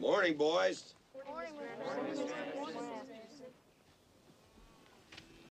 Morning, boys.